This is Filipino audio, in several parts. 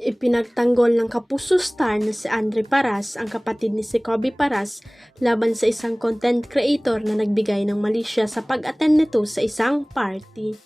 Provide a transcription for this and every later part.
Ipinagtanggol ng kapuso star na si Andre Paras, ang kapatid ni si Kobe Paras, laban sa isang content creator na nagbigay ng mali sa pag-attend nito sa isang party.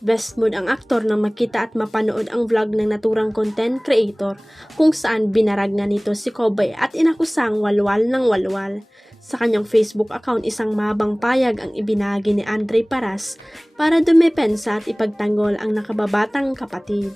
Best mood ang aktor nang makita at mapanood ang vlog ng naturang content creator kung saan binarag na nito si Kobe at inakusang walwal ng walwal. Sa kanyang Facebook account, isang mabang payag ang ibinagi ni Andre Paras para dumepensa at ipagtanggol ang nakababatang kapatid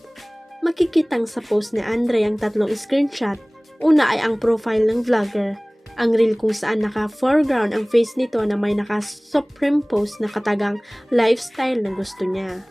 makikitang sa post ni Andre ang tatlong screenshot. Una ay ang profile ng vlogger, ang reel kung saan naka-foreground ang face nito na may naka-superimpose na katagang lifestyle na gusto niya.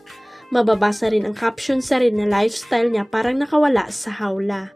Mababasa rin ang caption sa rin na lifestyle niya parang nakawala sa hawla.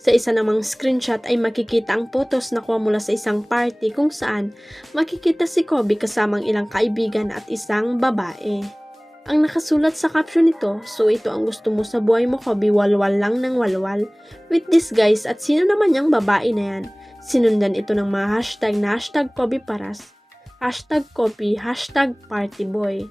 Sa isa namang screenshot ay makikita ang photos na kuha mula sa isang party kung saan makikita si Kobe kasamang ilang kaibigan at isang babae. Ang nakasulat sa caption nito, so ito ang gusto mo sa buhay mo Kobe, walwal lang ng walwal. With this guys, at sino naman yung babae na yan? Sinundan ito ng mga hashtag na hashtag Kobe Paras, hashtag Kobe, hashtag Partyboy.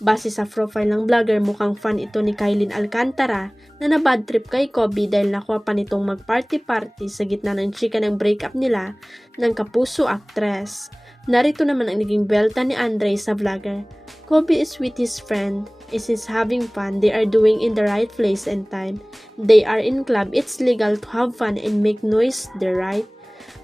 Base sa profile ng vlogger, mukhang fan ito ni Kailin Alcantara na nabad trip kay Kobe dahil nakuha pa nitong mag-party-party sa gitna ng chika ng breakup nila ng kapuso actress. Narito naman ang naging belta ni Andre sa vlogger. Kobe is with his friend, is his having fun, they are doing in the right place and time. They are in club, it's legal to have fun and make noise, the right?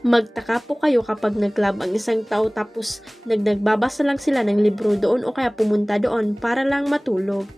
Magtaka po kayo kapag nag-club ang isang tao tapos nagnagbabasa lang sila ng libro doon o kaya pumunta doon para lang matulog.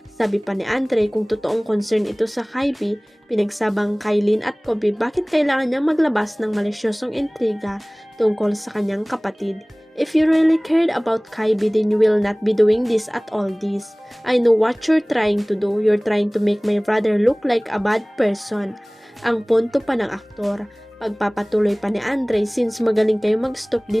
Sabi pa ni Andre kung totoong concern ito sa Kylie, pinagsabang Kailin at Kobe bakit kailangan niyang maglabas ng malisyosong intriga tungkol sa kanyang kapatid. If you really cared about Kylie, then you will not be doing this at all this. I know what you're trying to do. You're trying to make my brother look like a bad person. Ang punto pa ng aktor. Pagpapatuloy pa ni Andre, since magaling kayo mag-stop, di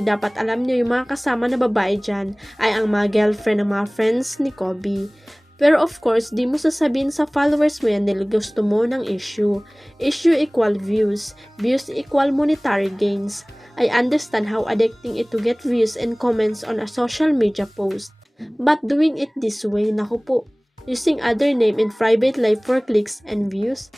dapat alam niyo yung mga kasama na babae dyan ay ang mga girlfriend ng mga friends ni Kobe. Pero of course, di mo sasabihin sa followers mo yan dahil gusto mo ng issue. Issue equal views. Views equal monetary gains. I understand how addicting it to get views and comments on a social media post. But doing it this way, naku po, using other name in private life for clicks and views,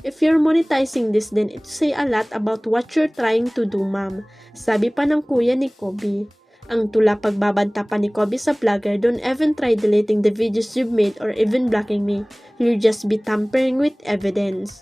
If you're monetizing this, then it say a lot about what you're trying to do, ma'am. Sabi pa ng kuya ni Kobe. Ang tula pagbabanta pa ni Kobe sa vlogger, don't even try deleting the videos you've made or even blocking me. You'll just be tampering with evidence.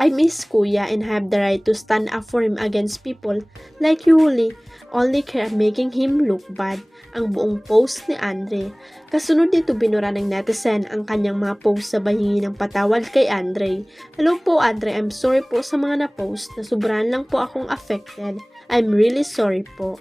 I miss Kuya and have the right to stand up for him against people like Yuli, only care making him look bad. Ang buong post ni Andre. Kasunod dito binura ng netizen ang kanyang mga post sa bahingi ng patawad kay Andre. Hello po Andre, I'm sorry po sa mga na-post na sobrahan lang po akong affected. I'm really sorry po.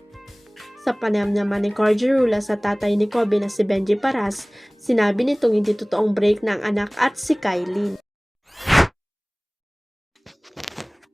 Sa panayam naman ni Corgerula sa tatay ni Kobe na si Benji Paras, sinabi nitong hindi totoong break ng anak at si Kylie.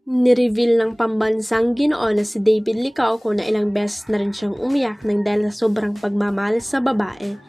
Nireveal ng pambansang ginoo na si David Licauco na ilang beses na rin siyang umiyak ng dahil sa sobrang pagmamahal sa babae.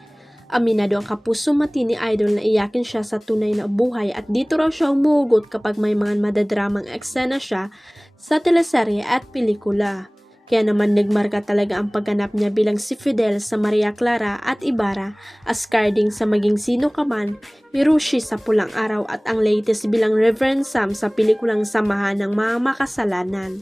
Aminado ang kapuso matini idol na iyakin siya sa tunay na buhay at dito raw siya umugot kapag may mga madadramang eksena siya sa teleserye at pelikula. Kaya naman nagmarka talaga ang pagganap niya bilang si Fidel sa Maria Clara at Ibarra, Ascarding sa Maging Sino Ka Man, Hiroshi sa Pulang Araw at ang latest bilang Reverend Sam sa pelikulang Samahan ng Mga Makasalanan.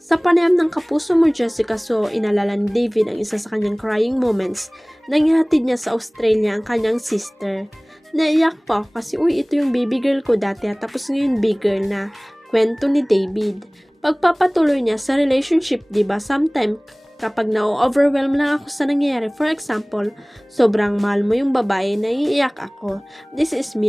Sa panayam ng kapuso mo Jessica So, inalala ni David ang isa sa kanyang crying moments nang ihatid niya sa Australia ang kanyang sister. Naiyak pa kasi uy ito yung baby girl ko dati at tapos ngayon big girl na. Kwento ni David pagpapatuloy niya sa relationship, 'di ba? Sometimes kapag na-overwhelm lang ako sa nangyayari, for example, sobrang mahal mo yung babae, naiiyak ako. This is me,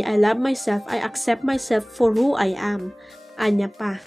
I love myself, I accept myself for who I am. Anya pa.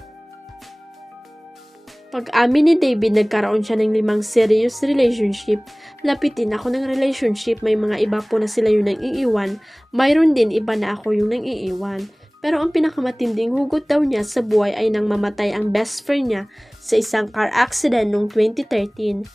Pag amin ni David, nagkaroon siya ng limang serious relationship. Lapitin ako ng relationship, may mga iba po na sila yung nang iiwan. Mayroon din iba na ako yung nang iiwan. Pero ang pinakamatinding hugot daw niya sa buhay ay nang mamatay ang best friend niya sa isang car accident noong 2013.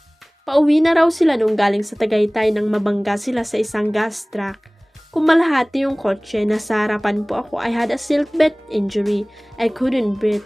Pauwi na raw sila nung galing sa Tagaytay nang mabangga sila sa isang gas truck. Kumalahati yung kotse, nasa harapan po ako, I had a seatbelt injury. I couldn't breathe.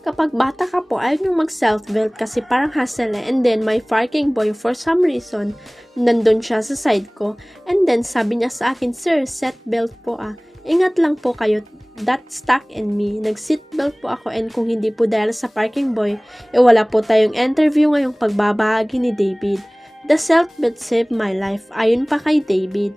Kapag bata ka po, ayaw nyo mag-self-belt kasi parang hassle eh. And then, my parking boy, for some reason, nandun siya sa side ko. And then, sabi niya sa akin, Sir, set belt po ah. Ingat lang po kayo, that stuck in me. Nag-seatbelt po ako and kung hindi po dahil sa parking boy, e wala po tayong interview ngayong pagbabahagi ni David. The self-bet saved my life ayon pa kay David.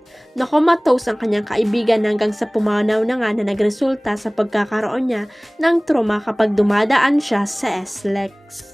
Nakomatos ang kanyang kaibigan hanggang sa pumanaw na nga na nagresulta sa pagkakaroon niya ng trauma kapag dumadaan siya sa SLEX.